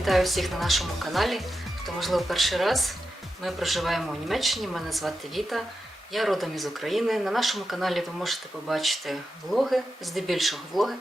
вітаю всіх на нашому каналі. Хто, можливо, перший раз. Ми проживаємо у Німеччині. Мене звати Віта. Я родом із України. На нашому каналі ви можете побачити влоги, здебільшого влоги,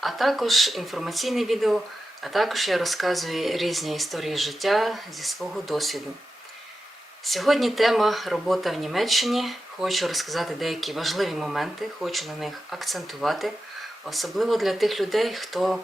а також інформаційне відео, а також я розказую різні історії життя зі свого досвіду. Сьогодні тема робота в Німеччині. Хочу розказати деякі важливі моменти, хочу на них акцентувати, особливо для тих людей, хто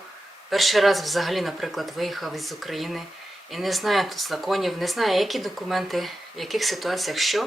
перший раз взагалі, наприклад, виїхав із України і не знає тут законів, не знає, які документи, в яких ситуаціях що.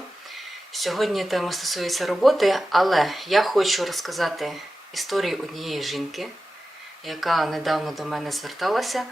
Сьогодні тема стосується роботи, але я хочу розказати історію однієї жінки, яка недавно до мене зверталася.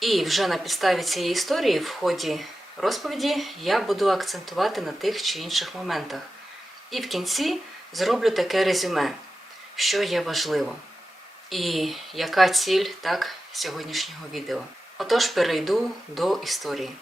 І вже на підставі цієї історії в ході розповіді я буду акцентувати на тих чи інших моментах. І в кінці зроблю таке резюме, що є важливо. І яка ціль так, сьогоднішнього відео. Отож, перейду до історії.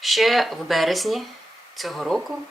Ще в березні цього року,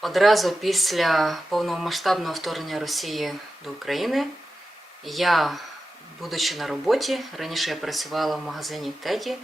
одразу після повномасштабного вторгнення Росії до України, я, будучи на роботі, раніше я працювала в магазині Теді.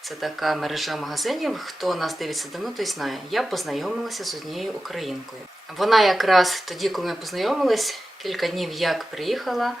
Це така мережа магазинів. Хто нас дивиться давно, той знає. Я познайомилася з однією українкою. Вона якраз тоді, коли ми познайомились, кілька днів як приїхала,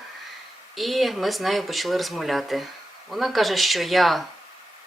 і ми з нею почали розмовляти. Вона каже, що я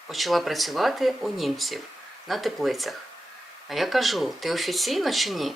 почала працювати у німців на теплицях. А я кажу: ти офіційно чи ні?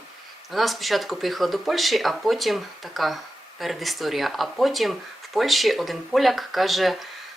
Вона спочатку поїхала до Польщі, а потім така передісторія. А потім в Польщі один поляк каже: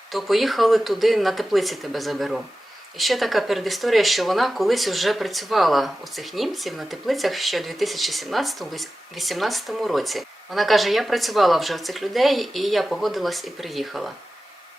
то поїхали туди на теплиці тебе заберу. І ще така передісторія, що вона колись вже працювала у цих німців на теплицях ще у 2017-2018 році. Вона каже: я працювала вже у цих людей, і я погодилась і приїхала.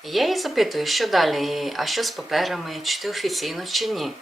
І я її запитую, що далі, а що з паперами, чи ти офіційно, чи ні.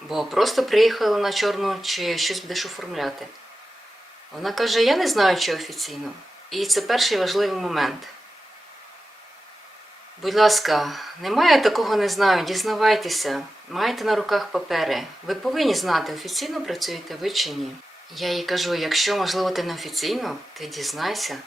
Бо просто приїхала на чорну, чи щось будеш оформляти. Вона каже: Я не знаю, чи офіційно. І це перший важливий момент. Будь ласка, немає такого не знаю, дізнавайтеся, маєте на руках папери. Ви повинні знати, офіційно працюєте ви чи ні. Я їй кажу, якщо, можливо, ти не офіційно, ти дізнайся.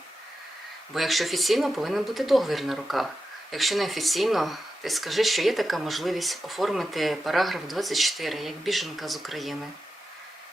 Бо якщо офіційно, повинен бути договір на руках. Якщо не офіційно, ти скажи, що є така можливість оформити параграф 24 як біженка з України.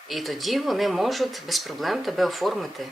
І тоді вони можуть без проблем тебе оформити.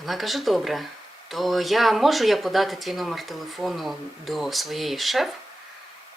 Вона каже: добре, то я можу я подати твій номер телефону до своєї шеф,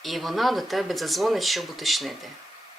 і вона до тебе задзвонить, щоб уточнити.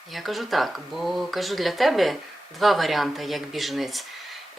Я кажу так, бо кажу для тебе два варіанти як біженець.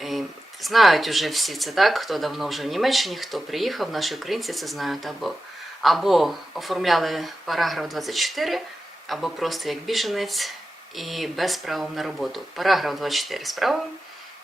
Е, Знають уже всі це так, хто давно вже в Німеччині, хто приїхав, наші українці це знають, або, або оформляли параграф 24, або просто як біженець і без права на роботу. Параграф 24 з правом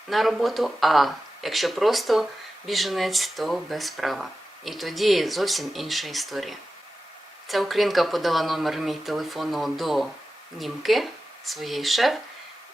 на роботу, а якщо просто біженець, то без права. І тоді зовсім інша історія. Ця українка подала номер мій телефону до німки, своєї шеф,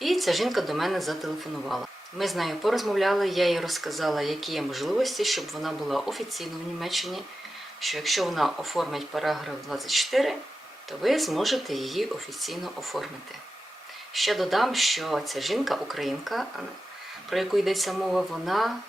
і ця жінка до мене зателефонувала. Ми з нею порозмовляли, я їй розказала, які є можливості, щоб вона була офіційно в Німеччині, що якщо вона оформить параграф 24, то ви зможете її офіційно оформити. Ще додам, що ця жінка, українка, про яку йдеться мова, вона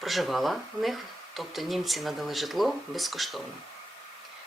проживала в них, тобто німці надали житло безкоштовно.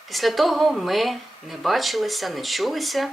Після того ми не бачилися, не чулися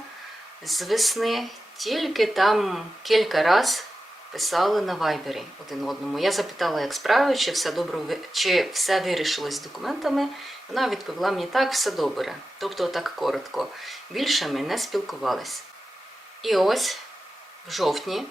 з весни, тільки там кілька разів писали на вайбері один одному. Я запитала, як справи, чи все добре, чи все вирішилось з документами. Вона відповіла мені так, все добре. Тобто так коротко. Більше ми не спілкувались. І ось в жовтні,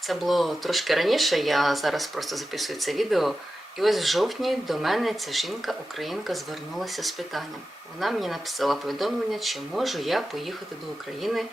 це було трошки раніше, я зараз просто записую це відео. І ось в жовтні до мене ця жінка, українка, звернулася з питанням. Вона мені написала повідомлення, чи можу я поїхати до України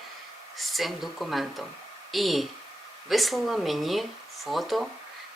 з цим документом. І вислала мені фото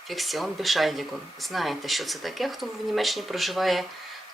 Фіксіон Бешальдікун. Знаєте, що це таке, хто в Німеччині проживає?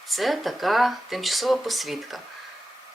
Це така тимчасова посвідка.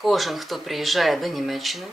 Кожен, хто приїжджає до Німеччини,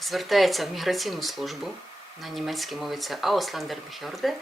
звертається в міграційну службу, на німецькій мові це Ausländerbehörde,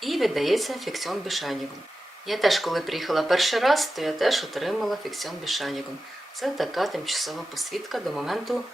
і видається Фіксіон Бешальдікун. Я теж, коли приїхала перший раз, то я теж отримала Фіксіон Бешальдікун. Це така тимчасова посвідка до моменту,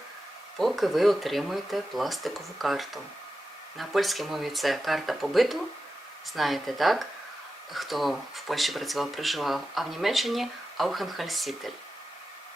поки ви отримуєте пластикову карту. На польській мові це карта побиту, знаєте, так? Хто в Польщі працював, проживав, а в Німеччині Аухенхальсітель.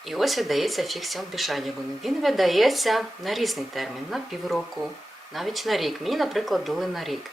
І ось видається фіксіон Бішадігун. Він видається на різний термін, на півроку, навіть на рік. Мені, наприклад, дали на рік.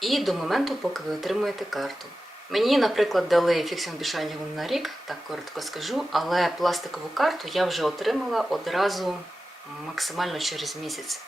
І до моменту, поки ви отримуєте карту. Мені, наприклад, дали фіксіон Бішадігун на рік, так коротко скажу, але пластикову карту я вже отримала одразу максимально через місяць.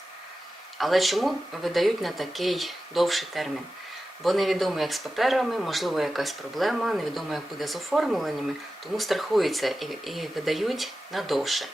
Але чому видають на такий довший термін? Бо невідомо, як з паперами, можливо, якась проблема, невідомо, як буде з оформленнями, тому страхуються і, і видають надовше.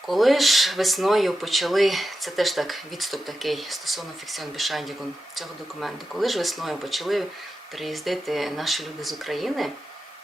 Коли ж весною почали, це теж так відступ такий стосовно фіксіон Бішандігун цього документу, коли ж весною почали приїздити наші люди з України,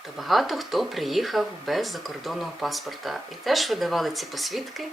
то багато хто приїхав без закордонного паспорта і теж видавали ці посвідки.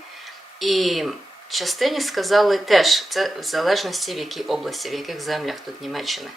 І частині сказали теж, це в залежності в якій області, в яких землях тут Німеччини.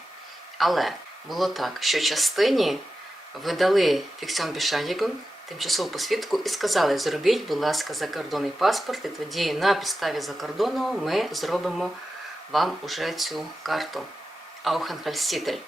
Але було так, що частині видали фіксіон Бішандігун, тимчасову посвідку, і сказали: зробіть, будь ласка, закордонний паспорт, і тоді на підставі закордонного ми зробимо вам уже цю карту Аухенхальстітель,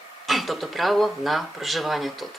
тобто право на проживання тут.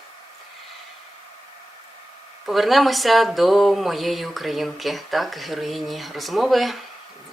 Повернемося до моєї українки, так, героїні розмови.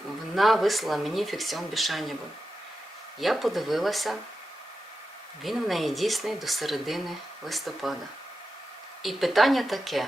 Вона вислала мені фіксіон Бішанєву. Я подивилася, він в неї дійсний до середини листопада. І питання таке: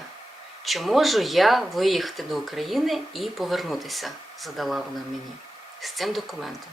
чи можу я виїхати до України і повернутися? задала вона мені з цим документом.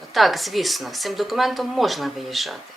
Ну, так, звісно, з цим документом можна виїжджати,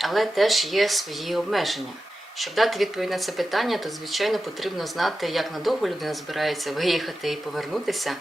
але теж є свої обмеження. Щоб дати відповідь на це питання, то звичайно потрібно знати, як надовго людина збирається виїхати і повернутися.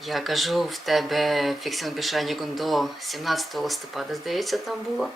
Я кажу, в тебе фіксіон Бішанігун до 17 листопада, здається, там було.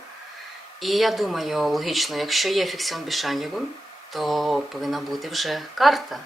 І я думаю, логічно, якщо є фіксіон Бішанігун, то повинна бути вже карта.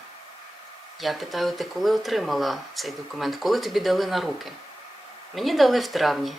Я питаю, ти коли отримала цей документ? Коли тобі дали на руки? Мені дали в травні.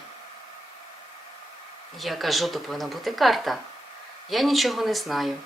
Я кажу, то повинна бути карта. Я нічого не знаю.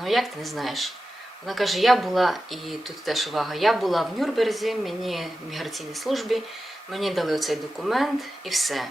Ну як ти не знаєш? Вона каже, я була, і тут теж увага, я була в Нюрнберзі, мені в міграційній службі, мені дали оцей документ і все.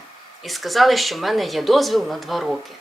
І сказали, що в мене є дозвіл на два роки.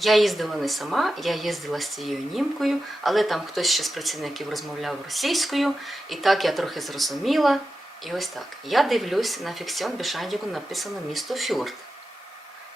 Я їздила не сама, я їздила з цією німкою, але там хтось ще з працівників розмовляв російською, і так я трохи зрозуміла. І ось так. Я дивлюсь на фіксіон Бішандіку написано місто Фюрт.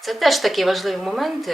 Це теж такий важливий момент.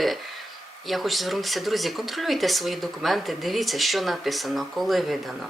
Я хочу звернутися, друзі, контролюйте свої документи, дивіться, що написано, коли видано.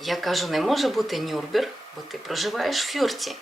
Я кажу, не може бути Нюрбір, бо ти проживаєш в Фюрті.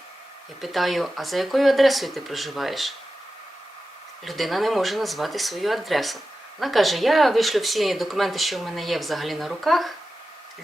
Я питаю, а за якою адресою ти проживаєш? Людина не може назвати свою адресу. Вона каже: я вишлю всі документи, що в мене є взагалі на руках,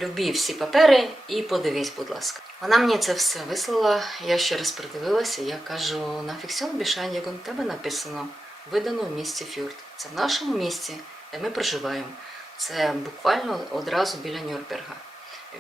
любі всі папери і подивись, будь ласка. Вона мені це все вислала, я ще раз придивилася, я кажу, на фіксіон Бішандігон тебе написано видано в місті Фюрт. Це в нашому місті, де ми проживаємо. Це буквально одразу біля Нюрнберга.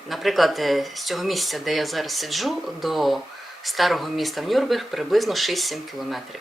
Наприклад, е, з цього місця, де я зараз сиджу, до старого міста в Нюрнберг приблизно 6-7 кілометрів.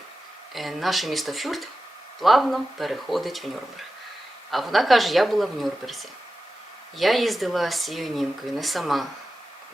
Е, Наше місто Фюрт плавно переходить в Нюрнберг. А вона каже, я була в Нюрнберзі. Я їздила з цією німкою, не сама.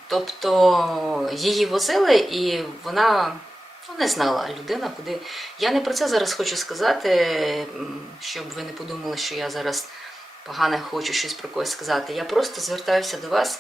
Тобто її возили, і вона ну, не знала людина, куди. Я не про це зараз хочу сказати, щоб ви не подумали, що я зараз погане хочу щось про когось сказати. Я просто звертаюся до вас.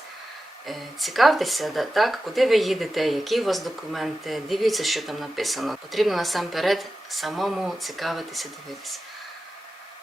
Е, Цікавтеся, так, куди ви їдете, які у вас документи, дивіться, що там написано. Потрібно насамперед самому цікавитися, дивитися.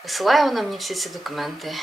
Висилає вона мені всі ці документи.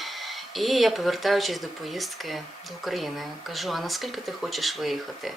І я, повертаючись до поїздки до України, кажу: а наскільки ти хочеш виїхати?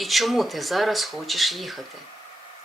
І чому ти зараз хочеш їхати?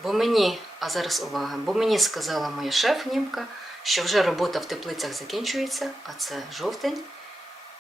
Бо мені, а зараз увага, бо мені сказала моя шеф-німка, що вже робота в теплицях закінчується, а це жовтень,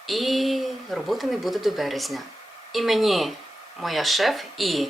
і роботи не буде до березня. І мені моя шеф і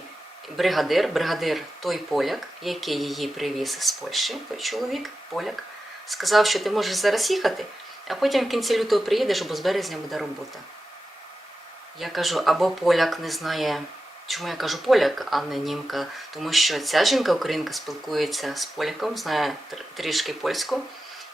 бригадир, бригадир той поляк, який її привіз з Польщі, той чоловік, поляк, сказав, що ти можеш зараз їхати, а потім в кінці лютого приїдеш, бо з березня буде робота. Я кажу, або поляк не знає, чому я кажу поляк, а не німка, тому що ця жінка-українка спілкується з поляком, знає трішки польську,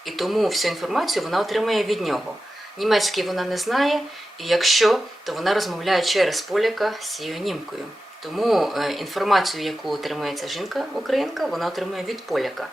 і тому всю інформацію вона отримує від нього. Німецький вона не знає, і якщо, то вона розмовляє через поляка з цією німкою. Тому е, інформацію, яку отримує ця жінка-українка, вона отримує від поляка.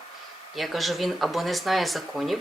Я кажу, він або не знає законів,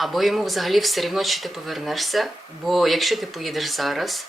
Або йому взагалі все рівно, чи ти повернешся, бо якщо ти поїдеш зараз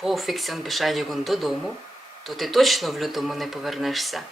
по фіксіон Бішадігун додому, то ти точно в лютому не повернешся.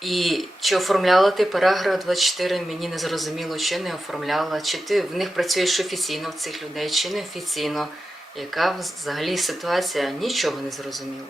І чи оформляла ти параграф 24, мені не зрозуміло, чи не оформляла, чи ти в них працюєш офіційно в цих людей, чи не офіційно. Яка взагалі ситуація, нічого не зрозуміло.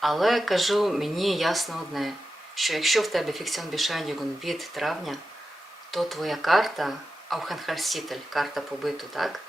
Але кажу, мені ясно одне, що якщо в тебе фіксіон Бішадігун від травня, то твоя карта, Ауханхальсітель, карта побиту, так,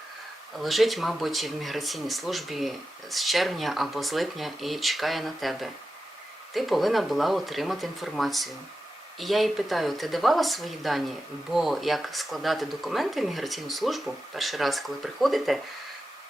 лежить, мабуть, в міграційній службі з червня або з липня і чекає на тебе. Ти повинна була отримати інформацію. І я її питаю: ти давала свої дані? Бо як складати документи в міграційну службу, перший раз, коли приходите,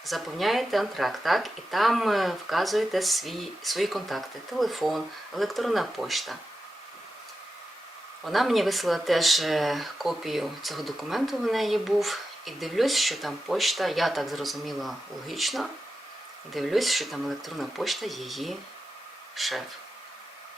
заповняєте антракт, так? І там е, вказуєте свій, свої контакти, телефон, електронна пошта. Вона мені вислала теж е, копію цього документу, в неї був, і дивлюсь, що там почта, я так зрозуміла логічно, дивлюсь, що там електронна почта її шеф.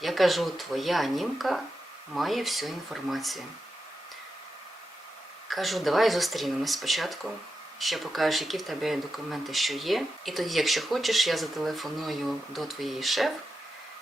Я кажу, твоя німка має всю інформацію. Кажу, давай зустрінемось спочатку. Ще покажеш, які в тебе документи, що є. І тоді, якщо хочеш, я зателефоную до твоєї шеф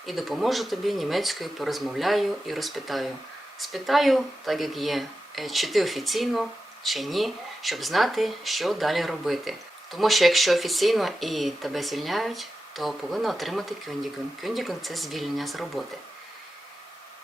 і допоможу тобі німецькою, порозмовляю і розпитаю. Спитаю, так як є, е, чи ти офіційно, чи ні, щоб знати, що далі робити. Тому що якщо офіційно і тебе звільняють, то повинна отримати кюндігун. Кюндігун це звільнення з роботи.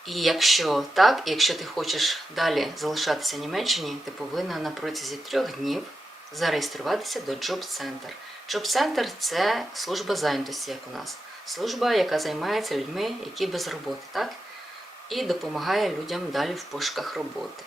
І якщо так, і якщо ти хочеш далі залишатися в Німеччині, ти повинна на протязі трьох днів зареєструватися до Job Center. Job Center – це служба зайнятості, як у нас. Служба, яка займається людьми, які без роботи, так? І допомагає людям далі в пошуках роботи.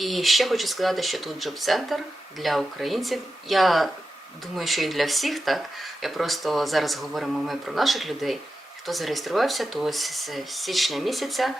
І ще хочу сказати, що тут Center для українців. Я думаю, що і для всіх, так? Я просто зараз говоримо ми про наших людей. Хто зареєструвався, то ось з січня місяця.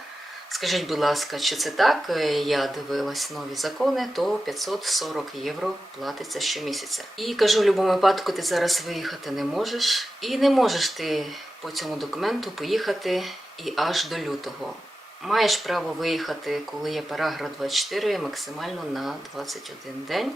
Скажіть, будь ласка, чи це так? Я дивилась нові закони, то 540 євро платиться щомісяця. І кажу, в будь-якому випадку ти зараз виїхати не можеш. І не можеш ти по цьому документу поїхати і аж до лютого. Маєш право виїхати, коли є параграф 24, максимально на 21 день.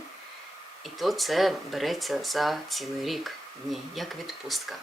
І то це береться за цілий рік дні, як відпустка.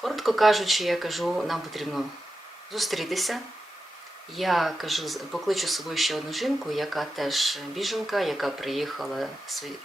Коротко кажучи, я кажу, нам потрібно зустрітися. Я кажу, покличу собою ще одну жінку, яка теж біженка, яка приїхала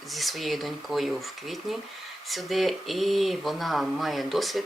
зі своєю донькою в квітні сюди, і вона має досвід.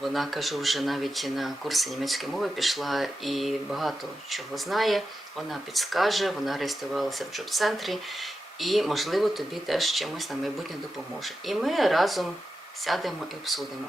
Вона кажу, вже навіть на курси німецької мови пішла і багато чого знає. Вона підскаже, вона реєструвалася в джоб-центрі, і, можливо, тобі теж чимось на майбутнє допоможе. І ми разом сядемо і обсудимо.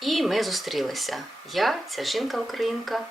І ми зустрілися. Я, ця жінка-українка,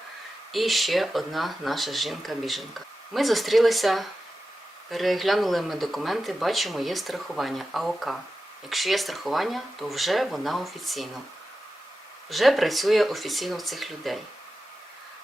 і ще одна наша жінка-біженка. Ми зустрілися, переглянули ми документи, бачимо, є страхування АОК. Якщо є страхування, то вже вона офіційно. Вже працює офіційно в цих людей.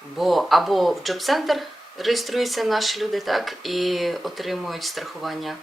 Бо або в джоб-центр реєструються наші люди, так, і отримують страхування,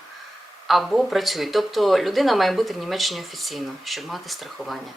або працюють. Тобто людина має бути в Німеччині офіційно, щоб мати страхування.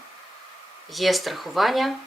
Є страхування.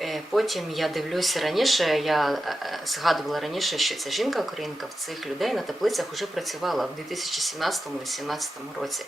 Е, Потім я дивлюся раніше, я е, згадувала раніше, що ця жінка українка в цих людей на теплицях вже працювала в 2017-2018 році.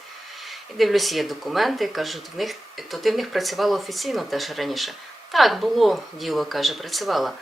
І дивлюся, є документи, кажуть, в них, то ти в них працювала офіційно теж раніше. Так, було діло, каже, працювала.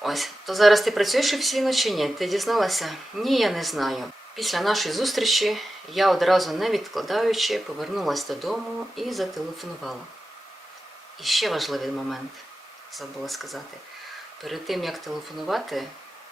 Ось, то зараз ти працюєш офіційно чи ні? Ти дізналася? Ні, я не знаю. Після нашої зустрічі я одразу не відкладаючи повернулася додому і зателефонувала. І ще важливий момент, забула сказати. Перед тим як телефонувати,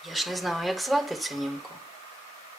я ж не знала, як звати цю німку.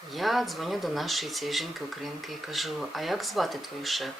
Я дзвоню до нашої цієї жінки українки і кажу: а як звати твою шеф?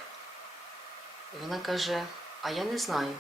І вона каже: А я не знаю.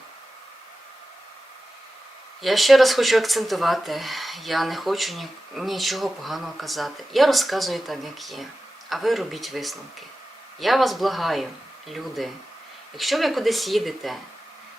Я ще раз хочу акцентувати, я не хочу ні, нічого поганого казати. Я розказую так, як є, а ви робіть висновки. Я вас благаю, люди, якщо ви кудись їдете,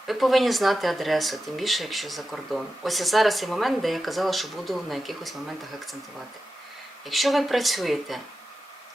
ви повинні знати адресу, тим більше, якщо за кордон. Ось зараз є момент, де я казала, що буду на якихось моментах акцентувати. Якщо ви працюєте,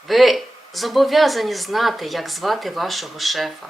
ви зобов'язані знати, як звати вашого шефа.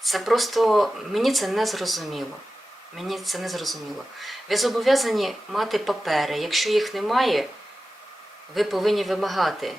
Це просто мені це не зрозуміло. Мені це не зрозуміло. Ви зобов'язані мати папери. Якщо їх немає, ви повинні вимагати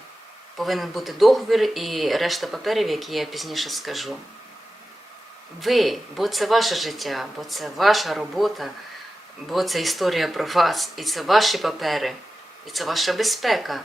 повинен бути договір і решта паперів, які я пізніше скажу. Ви, бо це ваше життя, бо це ваша робота, бо це історія про вас, і це ваші папери, і це ваша безпека.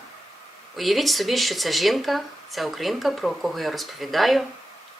Уявіть собі, що ця жінка, ця українка, про кого я розповідаю,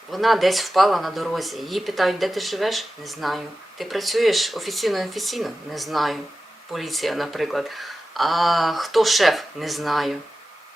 вона десь впала на дорозі. Її питають, де ти живеш? Не знаю. Ти працюєш офіційно неофіційно? Не знаю. Поліція, наприклад. А хто шеф? Не знаю.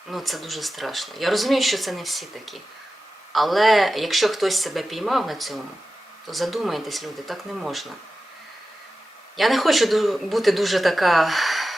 Ну, це дуже страшно. Я розумію, що це не всі такі. Але якщо хтось себе піймав на цьому, то задумайтесь, люди, так не можна. Я не хочу бути дуже така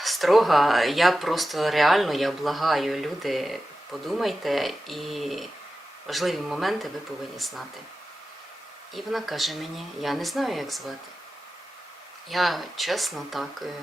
строга, я просто реально я благаю, люди, подумайте, і важливі моменти ви повинні знати. І вона каже мені, я не знаю, як звати. Я чесно так е,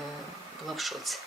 була в шоці.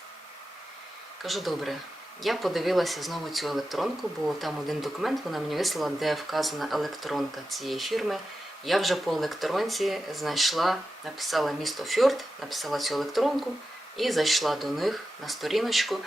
Кажу, добре, я подивилася знову цю електронку, бо там один документ вона мені вислала, де вказана електронка цієї фірми. Я вже по електронці знайшла, написала місто Фьорд, написала цю електронку і зайшла до них на сторіночку.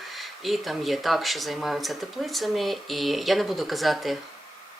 І там є так, що займаються теплицями. І я не буду казати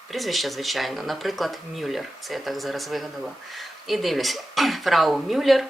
прізвище, звичайно, наприклад, Мюллер. Це я так зараз вигадала. І дивлюсь, фрау Мюллер,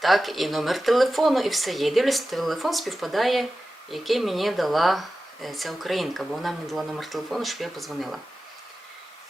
так, і номер телефону, і все є. І дивлюсь, телефон співпадає, який мені дала е, ця українка, бо вона мені дала номер телефону, щоб я позвонила.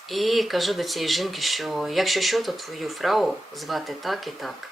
І кажу до цієї жінки, що якщо що, то твою фрау звати так і так.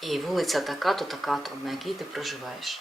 І вулиця така-то, така-то, на якій ти проживаєш.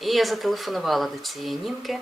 І я зателефонувала до цієї німки.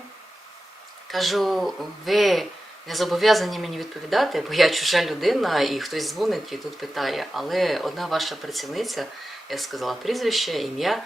Кажу, ви не зобов'язані мені відповідати, бо я чужа людина, і хтось дзвонить і тут питає. Але одна ваша працівниця, я сказала прізвище, ім'я,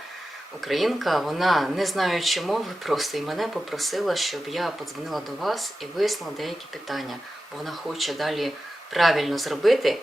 українка, вона, не знаючи мови, просто і мене попросила, щоб я подзвонила до вас і вияснила деякі питання, бо вона хоче далі правильно зробити,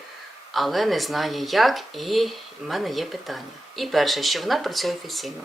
але не знає як, і в мене є питання. І перше, що вона працює офіційно.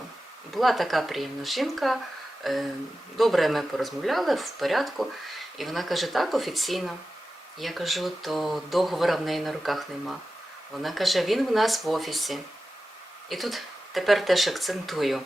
Була така приємна жінка, е, добре ми порозмовляли в порядку, і вона каже, так, офіційно. Я кажу, то договора в неї на руках нема. Вона каже, він в нас в офісі. І тут тепер теж акцентую.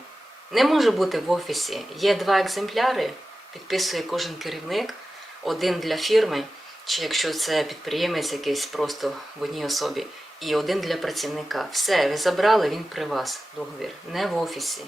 Не може бути в офісі. Є два екземпляри, підписує кожен керівник, один для фірми, чи якщо це підприємець якийсь просто в одній особі, і один для працівника. Все, ви забрали, він при вас договір, не в офісі.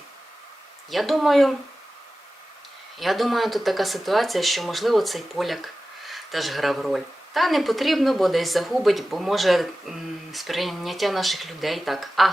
Я думаю, я думаю, тут така ситуація, що можливо цей поляк теж грав роль. Та не потрібно, бо десь загубить, бо може сприйняття наших людей так, а,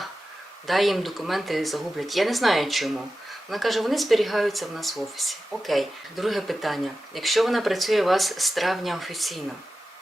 дай їм документи загублять. Я не знаю чому. Вона каже, вони зберігаються в нас в офісі. Окей. Друге питання. Якщо вона працює у вас з травня офіційно,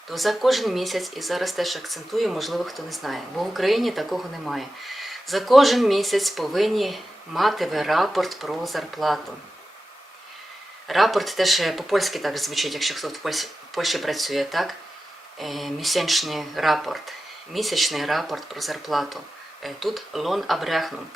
то за кожен місяць, і зараз теж акцентую, можливо, хто не знає, бо в Україні такого немає. За кожен місяць повинні мати ви рапорт про зарплату. Рапорт теж е, по-польськи так звучить, якщо хто в Польщі, працює, так? Е, Місячний рапорт. Місячний рапорт про зарплату. Е, Тут лон абрехнунг,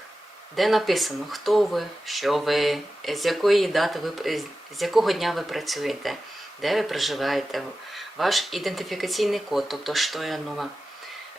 де написано, хто ви, що ви, з якої дати ви з якого дня ви працюєте, де ви проживаєте, ваш ідентифікаційний код, тобто що є нова.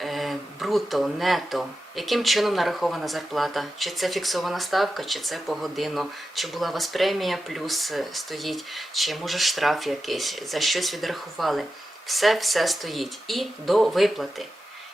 Е, бруто, нето, яким чином нарахована зарплата, чи це фіксована ставка, чи це погодинно, чи була у вас премія плюс е, стоїть, чи може штраф якийсь, за щось відрахували. Все все стоїть і до виплати.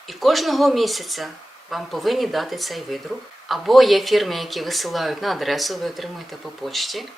І кожного місяця вам повинні дати цей видрук. Або є фірми, які висилають на адресу, ви отримуєте по почті.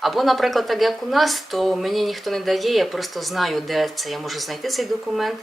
Або, наприклад, так як у нас, то мені ніхто не дає, я просто знаю, де це я можу знайти цей документ.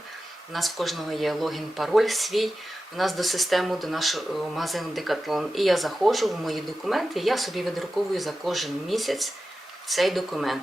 У нас в кожного є логін, пароль свій. У нас до системи, до нашого магазину Decathlon. І я заходжу в мої документи, і я собі видруковую за кожен місяць цей документ.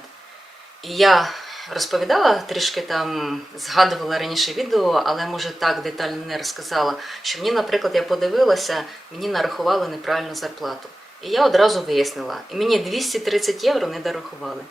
І я розповідала трішки там, згадувала раніше відео, але може так детально не розказала, що мені, наприклад, я подивилася, мені нарахували неправильну зарплату. І я одразу вияснила, і мені 230 євро не дорахували.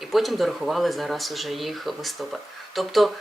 І потім дорахували зараз уже їх в. Тобто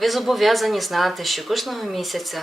ви зобов'язані знати, що кожного місяця,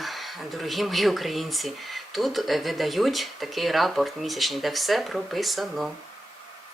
дорогі мої українці, тут е, видають такий рапорт місячний, де все прописано.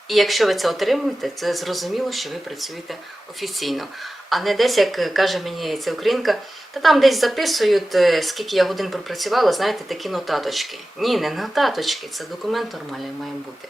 І якщо ви це отримуєте, це зрозуміло, що ви працюєте офіційно. А не десь, як каже мені ця українка, та там десь записують, е, скільки я годин пропрацювала, знаєте, такі нотаточки. Ні, не нотаточки, це документ нормальний має бути.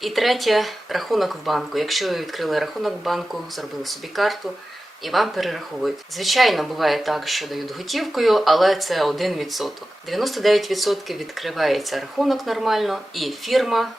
І третє рахунок в банку. Якщо ви відкрили рахунок в банку, зробили собі карту і вам перераховують. Звичайно, буває так, що дають готівкою, але це 1%. 99% відкривається рахунок нормально, і фірма,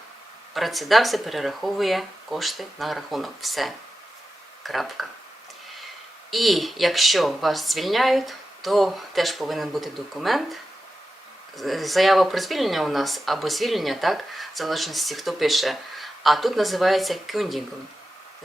працедавця перераховує кошти на рахунок. Все. Крапка. І якщо вас звільняють, то теж повинен бути документ. Заява про звільнення у нас або звільнення, так, в залежності хто пише. А тут називається кюндінгом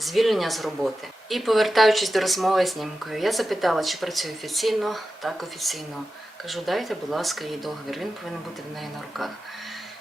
звільнення з роботи. І повертаючись до розмови з німкою, я запитала, чи працює офіційно, так офіційно. Кажу, дайте, будь ласка, їй договір. Він повинен бути в неї на руках.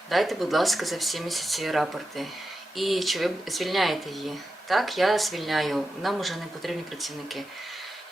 Дайте, будь ласка, за всі місяці рапорти. І чи ви звільняєте її? Так, я звільняю. Нам уже не потрібні працівники.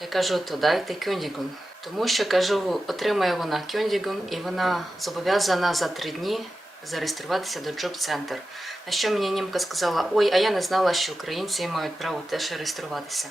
Я кажу, то дайте кюндігун. Тому що кажу, отримає вона кюндігун, і вона зобов'язана за три дні зареєструватися до Job Center. На що мені німка сказала: ой, а я не знала, що українці мають право теж реєструватися.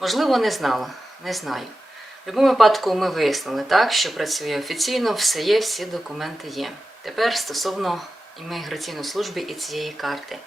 Можливо, не знала, не знаю. В будь-якому випадку ми вияснили так, що працює офіційно, все є, всі документи є. Тепер стосовно імміграційної служби і цієї карти.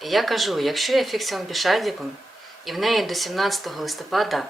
Я кажу, якщо є фіксіон Бішайдікун, і в неї до 17 листопада,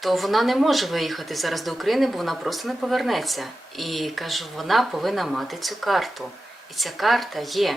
то вона не може виїхати зараз до України, бо вона просто не повернеться. І кажу, вона повинна мати цю карту. І ця карта є.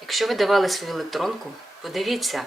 Якщо ви давали свою електронку, подивіться,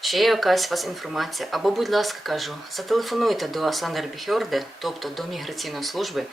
чи є якась у вас інформація. Або, будь ласка, кажу, зателефонуйте до Асандербіхьорде, тобто до міграційної служби,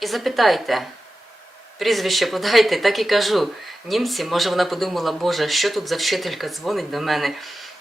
і запитайте, прізвище подайте, так і кажу. Німці, може, вона подумала, Боже, що тут за вчителька дзвонить до мене.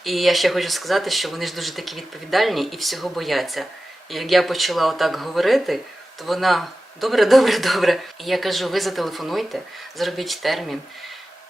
І я ще хочу сказати, що вони ж дуже такі відповідальні і всього бояться. І як я почала отак говорити, то вона добре, добре, добре. І я кажу, ви зателефонуйте, зробіть термін.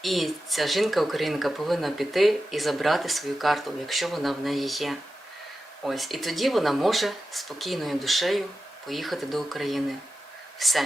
І ця жінка-українка повинна піти і забрати свою карту, якщо вона в неї є. Ось, і тоді вона може спокійною душею поїхати до України. Все.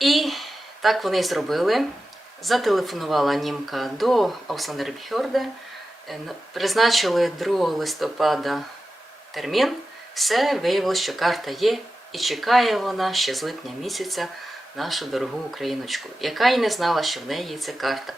І так вони і зробили. Зателефонувала німка до Аусландербхьорде, призначили 2 листопада термін. Все виявилося, що карта є, і чекає вона ще з липня місяця нашу дорогу україночку, яка й не знала, що в неї є ця карта.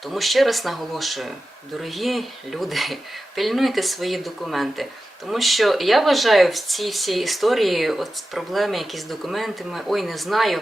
Тому ще раз наголошую, дорогі люди, пильнуйте свої документи. Тому що я вважаю в цій всій історії от проблеми, якісь з документами, ой, не знаю.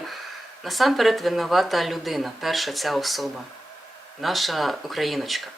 Насамперед винувата людина, перша ця особа, наша україночка.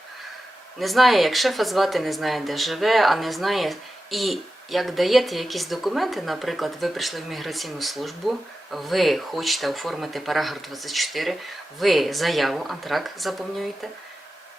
Не знає, як шефа звати, не знає, де живе, а не знає. І як даєте якісь документи, наприклад, ви прийшли в міграційну службу, ви хочете оформити параграф 24, ви заяву, антрак заповнюєте,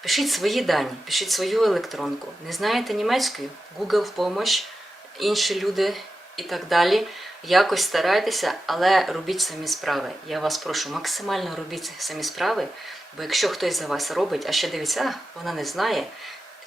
пишіть свої дані, пишіть свою електронку. Не знаєте німецькою, Google в помощь, інші люди і так далі. Якось старайтеся, але робіть самі справи. Я вас прошу, максимально робіть самі справи, бо якщо хтось за вас робить, а ще дивиться, вона не знає,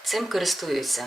цим користуються.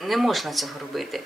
Не можна цього робити.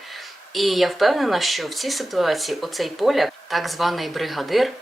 І я впевнена, що в цій ситуації оцей поляк, так званий бригадир,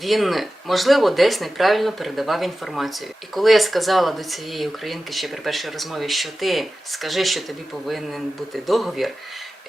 він, можливо, десь неправильно передавав інформацію. І коли я сказала до цієї українки ще при першій розмові, що ти скажи, що тобі повинен бути договір,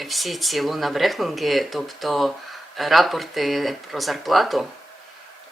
всі ці лунабрехнунги, тобто рапорти про зарплату,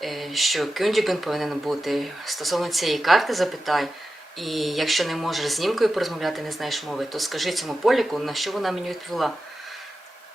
е, що Кюндіген повинен бути стосовно цієї карти, запитай. І якщо не можеш з німкою порозмовляти, не знаєш мови, то скажи цьому поліку, на що вона мені відповіла.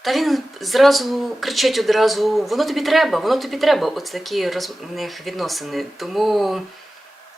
Та він зразу кричить одразу: воно тобі треба, воно тобі треба. Ось такі роз... в них відносини. Тому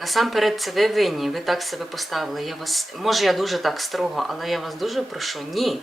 насамперед це ви винні, ви так себе поставили. Я вас, може, я дуже так строго, але я вас дуже прошу, ні.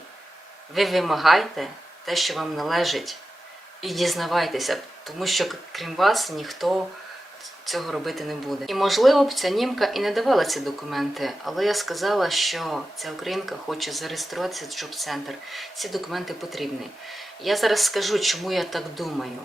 Ви вимагайте те, що вам належить, і дізнавайтеся, тому що крім вас ніхто цього робити не буде. І можливо б ця німка і не давала ці документи, але я сказала, що ця українка хоче зареєструватися в Джоб-центр. Ці документи потрібні. Я зараз скажу, чому я так думаю.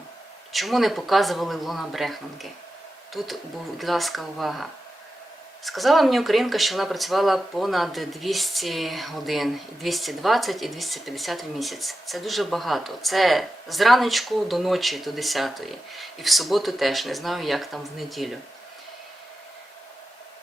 Чому не показували Лона Брехнунги? Тут, будь ласка, увага. Сказала мені українка, що вона працювала понад 200 годин, 220 і 250 в місяць. Це дуже багато. Це з раночку до ночі, до 10 І в суботу теж не знаю, як там в неділю.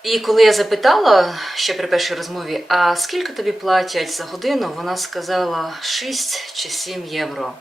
І коли я запитала ще при першій розмові, а скільки тобі платять за годину, вона сказала 6 чи 7 євро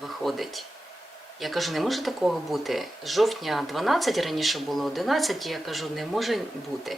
виходить. Я кажу, не може такого бути. З жовтня 12, раніше було 11, я кажу, не може бути.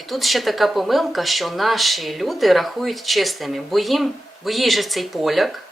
І тут ще така помилка, що наші люди рахують чистими, бо їм, бо їй же цей поляк,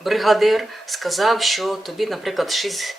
бригадир, сказав, що тобі, наприклад, 6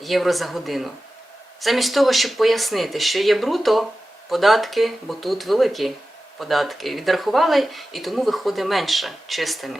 євро за годину. Замість того, щоб пояснити, що є бруто податки, бо тут великі податки, відрахували, і тому виходить менше чистими.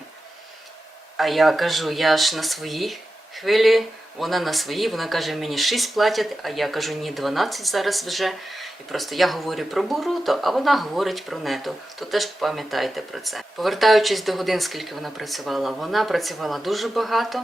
А я кажу, я ж на своїй хвилі, вона на своїй, вона каже, мені 6 платять, а я кажу, ні, 12 зараз вже. І просто я говорю про бруто, а вона говорить про нето. То теж пам'ятайте про це. Повертаючись до годин, скільки вона працювала, вона працювала дуже багато,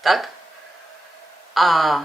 так? А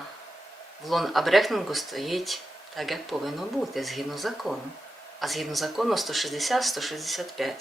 в лон абрехнингу стоїть так, як повинно бути, згідно закону. А згідно закону 160-165.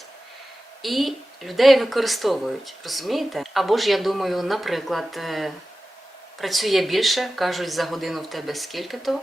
І людей використовують, розумієте? Або ж я думаю, наприклад, е, працює більше, кажуть за годину в тебе скільки-то,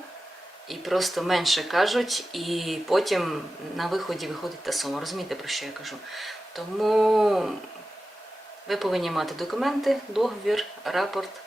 і просто менше кажуть, і потім на виході виходить та сума. Розумієте, про що я кажу? Тому ви повинні мати документи, договір, рапорт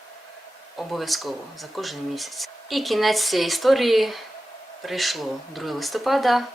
обов'язково за кожен місяць. І кінець цієї історії прийшло 2 листопада.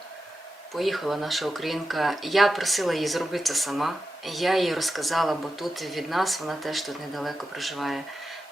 Поїхала наша українка. Я просила її зробити це сама. Я їй розказала, бо тут від нас, вона теж тут недалеко проживає.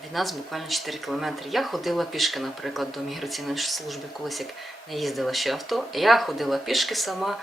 Від нас буквально 4 кілометри. Я ходила пішки, наприклад, до міграційної служби, колись як не їздила ще авто. Я ходила пішки сама,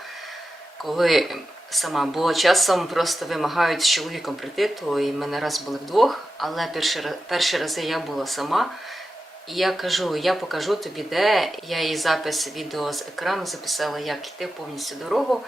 коли сама, бо часом просто вимагають з чоловіком прийти, то і ми не раз були вдвох, але перші, перші рази я була сама. І я кажу, я покажу тобі, де. Я їй запис відео з екрану записала, як йти повністю дорогу.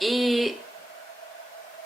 І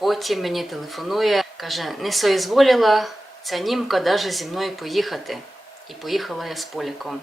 потім мені телефонує, каже, не соізволіла ця німка даже зі мною поїхати. І поїхала я з поляком.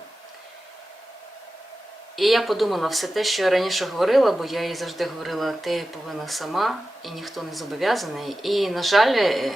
І я подумала все те, що я раніше говорила, бо я їй завжди говорила, ти повинна сама, і ніхто не зобов'язаний. І, на жаль, е,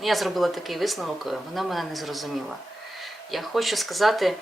я зробила такий висновок, вона мене не зрозуміла. Я хочу сказати,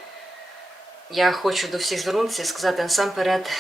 я хочу до всіх звернутися і сказати, насамперед,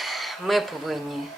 ми повинні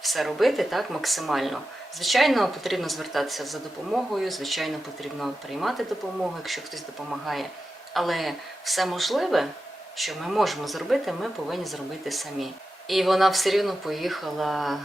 все робити так максимально. Звичайно, потрібно звертатися за допомогою, звичайно, потрібно приймати допомогу, якщо хтось допомагає. Але все можливе, що ми можемо зробити, ми повинні зробити самі. І вона все рівно поїхала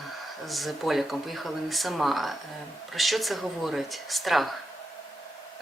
з поляком, поїхала не сама. Е, Про що це говорить? Страх.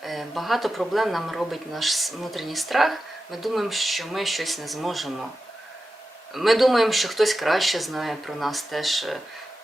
Е, Багато проблем нам робить наш внутрішній страх. Ми думаємо, що ми щось не зможемо. Ми думаємо, що хтось краще знає про нас теж. Е,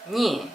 Ні.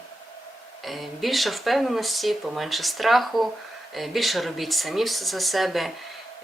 Е, Більше впевненості, поменше страху, е, більше робіть самі все за себе,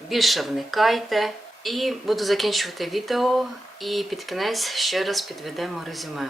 більше вникайте. І буду закінчувати відео і під кінець ще раз підведемо резюме.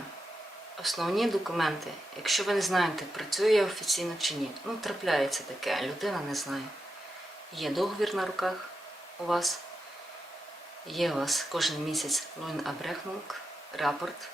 Основні документи. Якщо ви не знаєте, працює я офіційно чи ні, ну трапляється таке, людина не знає. Є договір на руках у вас, є у вас кожен місяць лойн абрехнунг, рапорт,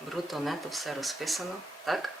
бруто, нето, все розписано, так?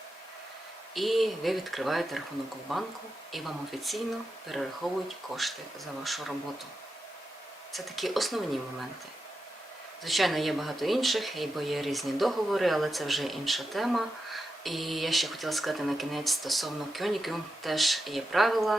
І ви відкриваєте рахунок в банку і вам офіційно перераховують кошти за вашу роботу. Це такі основні моменти. Звичайно, є багато інших, бо є різні договори, але це вже інша тема. І я ще хотіла сказати на кінець стосовно Кьонікюн теж є правила.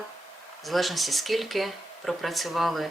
В залежності скільки пропрацювали,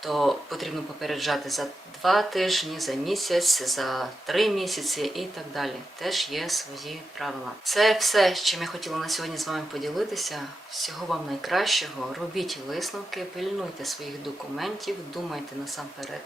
то потрібно попереджати за два тижні, за місяць, за три місяці і так далі. Теж є свої правила. Це все, чим я хотіла на сьогодні з вами поділитися. Всього вам найкращого. Робіть висновки, пильнуйте своїх документів, думайте насамперед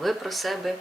ви про себе,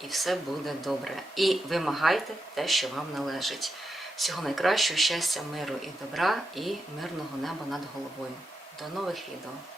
і все буде добре. І вимагайте те, що вам належить. Всього найкращого, щастя, миру і добра, і мирного неба над головою. До нових відео!